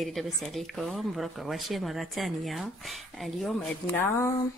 دايرين لاباس عليكم. مبروك عواشر مرة ثانية. اليوم عندنا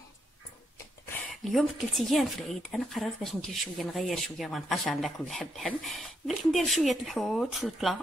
اليوم ثلاث أيام في العيد. أنا قررت باش ندير شوية نغير شوية ما نبقاش ناكل اللحم اللحم قلت ندير شوية الحوت في ال plat.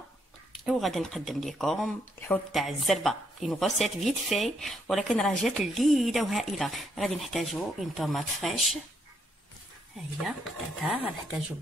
وغادي نقدم لكم الحوت تاع الزربة. une recette vite fait ولكن راه جات لذيذة وهائلة. غادي نحتاجو une tomate fraîche ها هي قطعتها غنحتاجو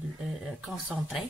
concentré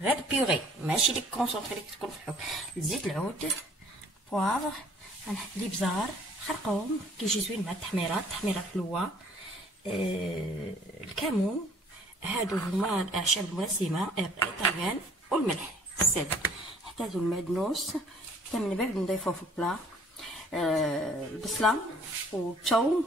غير بيغي ماشي ديك كونسونطري اللي تكون في الحوت زيت العود بوافر غنحط لي بزار خرقوم كيجي زوين مع التحميره التحميره حلوة آه الكمون هادو هما الاعشاب المنسمه الايطاليان والملح السل نحتاجو المعدنوس حتى من بعد نضيفوه في البلا آه البصله والثوم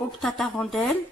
وبطاطا رونديل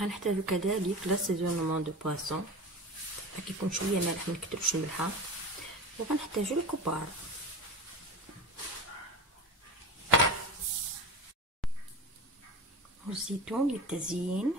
غنحتاجو كذلك l'assaisonnement de poisson كيكون شوية مالح ما نكتبش الملحة. وغنحتاجو الكبار. والزيتون للتزيين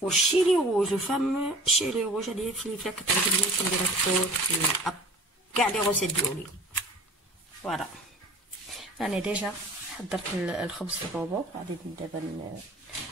وال cherry rouge الفم ال cherry rouge. هذه فليفله كتعجبني كنديرها في كاع les recettes ديالي. voilà. راني déjà حضرت الخبز في الروبو غادي دابا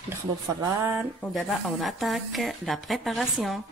ندخلو الفران. ودابا on attaque la préparation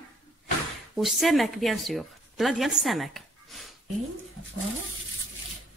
والسمك bien sûr plat ديال السمك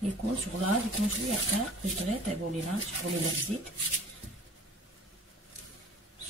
يكون شغلات يكون شوية دقيق باش غير طيبوا لينا تشحروا لينا الزيت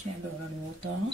شعلوا على الوطا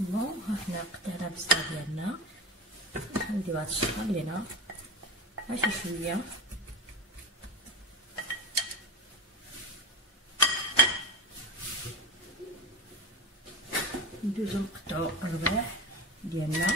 bon ها حنا قطعنا بزاف ديالنا. نديرو هاد الشطة لينا ماشي شوية. ندوزو نقطعو الرباح ديالنا.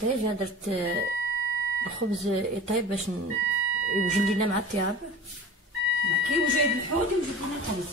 déjà درت الخبز يطيب باش يوجد لينا مع الطياب. ما كيوجد الحوت يوجد لنا الخبز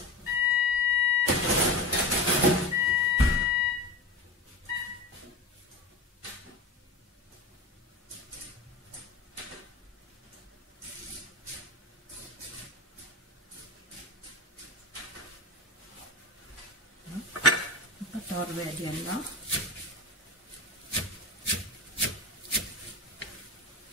الربيع ديالنا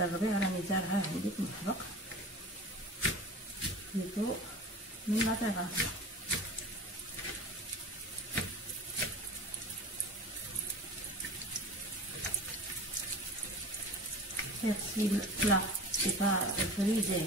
الربيع راني زارعاه عندي في المطبخ جبتو من لاطيغا Merci le plat, c'est pas frisé.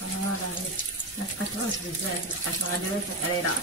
Voilà, ما تقطعوش بزاف تقطعوا غادي في الحريرة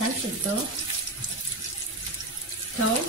غنشدو ثوم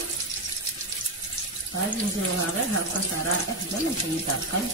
غادي نديروها غير هكا شرائح بلا ما نحيدها القلب.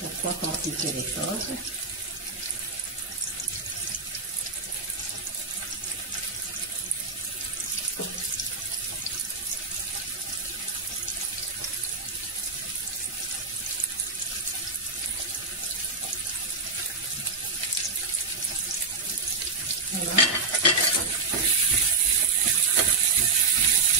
pourquoi compliquer les choses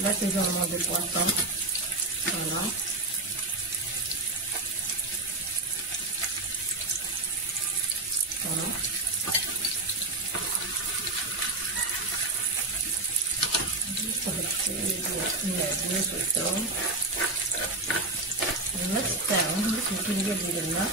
قناه لاسيزونمون دو بواسون فوالا فوالا المعدنوس والثوم الماء تاعهم باش كيندير ديال الماء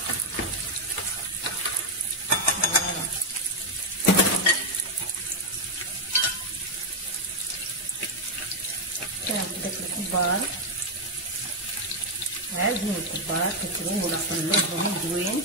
داك الكبار عازين الكبار كتبوه ولا صلوهم زوين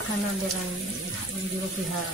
القناة اللي غنديرو فيها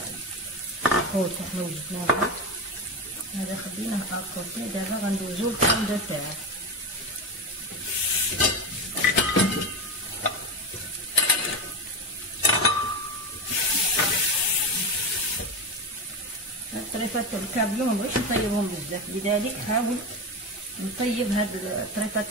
الحوت حنا وجدناها هذا خديناه اكوتي دابا غندوزو للكريم دو تاع طريفات الكابيون مبغيتش نطيبهم بزاف لذلك حاول نطيب هاد طريفات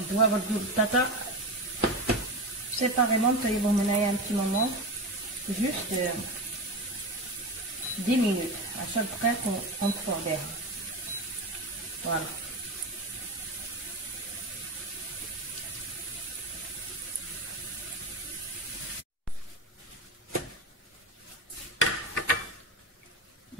الدواء ديال البطاطا séparément نطيبهم هنايا un petit moment juste 10 minutes عشر دقائق ونطفو عليها voilà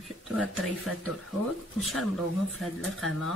شفتوا هاد الطريفات الحوت نشرملوهم في هاد القامه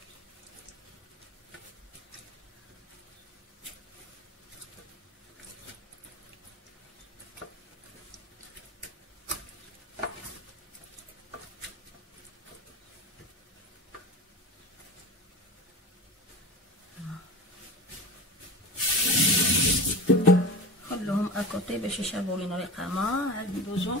à côté باش يشربوا لنا الإقامة. عاد ندوزو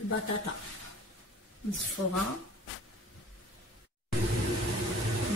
البطاطا نصفوها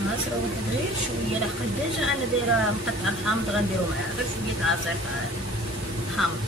نعصرو غير شوية راه déjà أنا دايرة مقطعة الحامض غنديرو معاها غير شوية عصير حامض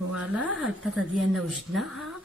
voilà البطاطا ديالنا وجدناها.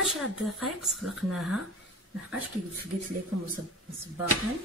عشرة دقائق سلقناها. لحقاش كيف قلت لكم مسبقا.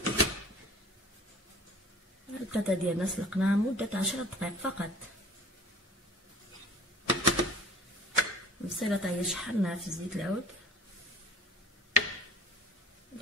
البطاطا ديالنا سلقناها مدة عشرة دقائق فقط. السلطة هي شحرناها في زيت العود؟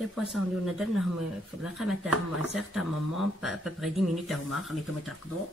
les poissons ديالنا درناهم في القامة تاعهم un certain moment à peu près dix minutes هما خليتهم يترقدو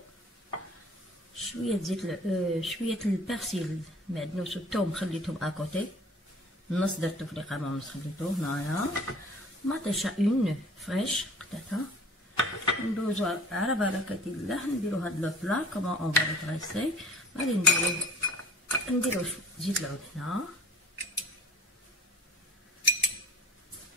شوية زيت آه شوية ال persil. معدنوس والثوم خليتهم à côté نص درتو في القامه ونص خليتو هنايا. مطيشه en tranches قطعتها. ندوزو على بركة الله نديرو هاد le plat comment on va dresser غادي نديرو نديرو زيت العود هنا.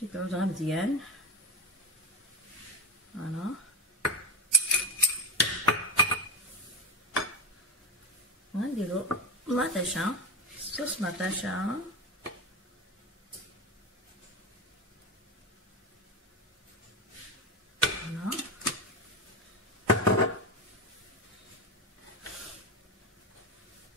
زيت العود مزيان. فوالا غنديرو مطيشة صوص مطيشة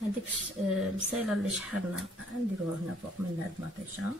هذيك البصيله اللي شحرنا. نديروها هنا فوق من هاد المطيشه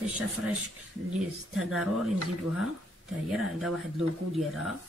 مطيشه فريش اللي ستها ضروري نزيدوها. حتى هي راه عندها واحد لوكو ديالها.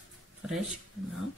فريش. هنا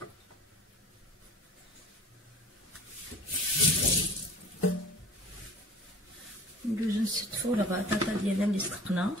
ندوزو نستفو البطاطا ديالنا اللي سلقنا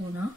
هنا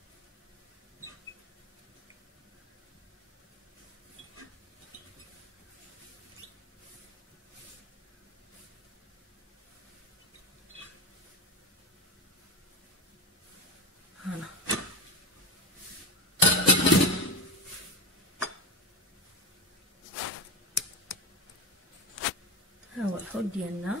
ها هو الحوض ديالنا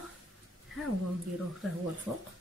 ها هو نديروه حتى هو الفوق.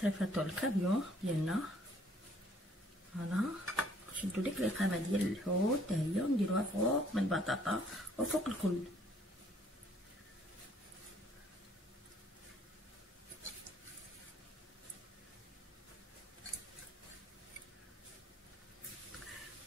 تريفاتو الكابيون ديالنا هنا. نشدو ديك القامه ديال الحوت حتى هي ونديروها فوق من البطاطا وفوق الكل.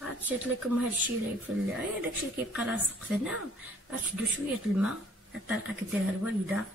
عطيت لكم هادشي اللي في ال... داكشي اللي كيبقى لاصق هنا. غتشدو شوية الماء. الطريقة كديرها الوالدة.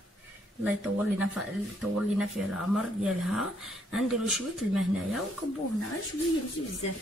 الله يطول لنا ف... يطول لنا فيها العمر ديالها. غنديرو شوية الماء هنايا ونكبوه هنا. شوية ماشي بزاف.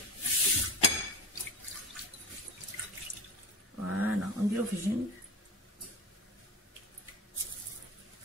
voilà ونديرو في الجنب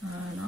voilà.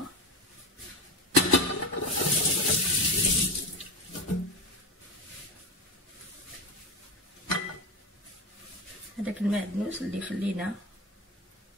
هذاك المعدنوس اللي خلينا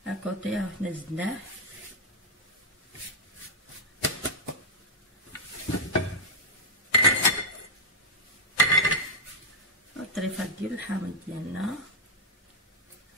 اكوتي راه حنا زدناه الطريفات ديال الحامض ديالنا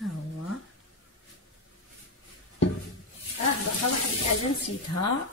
ها هو آه بقى واحد الحاجة نسيتها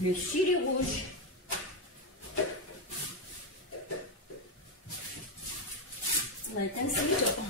لو شيري روج والله تنسيتو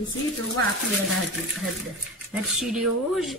نسيتو هو عقلي هاد هاد هاد الشيري روج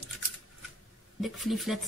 داك فليفلات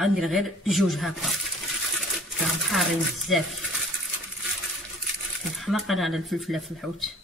غندير غير جوج هكا حارين بزاف حماقة على الفلفله في الحوت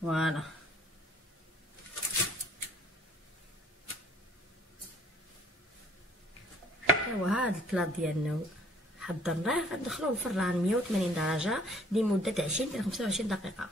فوالا ايوا هاد البلاط ديالنا. حضرناه غندخلوه الفران 180 درجة لمدة 20 إلى 25 دقيقة.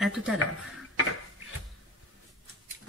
et tout à l'heure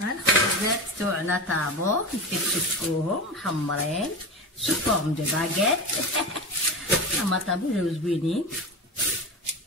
الخبزات تاعنا طابو كيف تشوفوهم محمرين sous forme de baguettes هما طابو جاو زوينين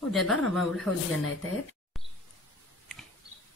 ودابا نرماو الحوت ديالنا يطيب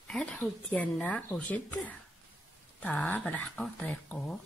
هاد الحوت ديالنا وجد طاب على حقه وطريقو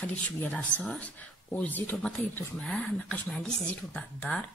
خليت شوية la sauce والزيتون ما طيبتوش معاه ما بقاش ما عنديش الزيتون تاع الدار.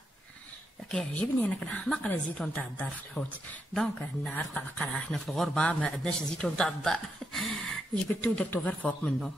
كيعجبني أنا كنحماق على الزيتون تاع الدار في الحوت. donc عندنا عرق على القرعه حنا في الغربة ما عندناش الزيتون تاع الدار. جبدتو ودرتو غير فوق منه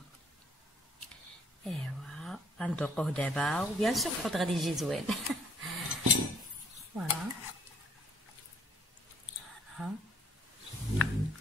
إيوا غندوقوه دابا و bien sûr الحوت غادي يجي زوين. voilà.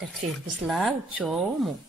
درت فيه البصلة والثوم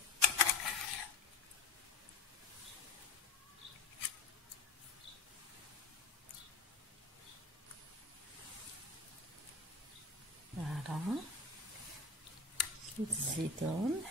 زيت الزيتون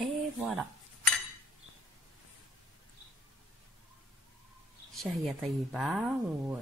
اي فوالا. شهية طيبة؟ و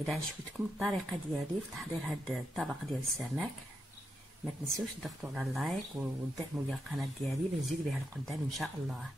إذا عجبتكم الطريقة ديالي في تحضير هاد الطبق ديال السمك ما تنسوش تضغطوا على اللايك وتدعموا لي القناة ديالي باش نزيد بها القدام إن شاء الله.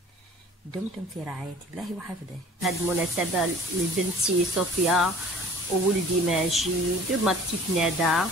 دمتم في رعاية الله وحفظه. هاد المناسبة لبنتي صوفيا وولدي ماجد ما ندى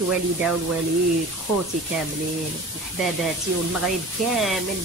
الوالده والوالد خوتي كاملين حباباتي والمغرب كامل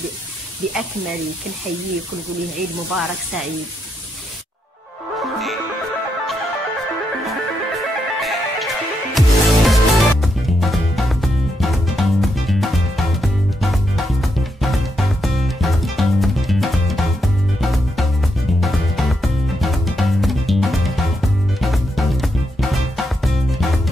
باكمله كنحييك ونقول عيد مبارك سعيد.